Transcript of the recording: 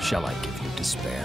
Shall I give you despair?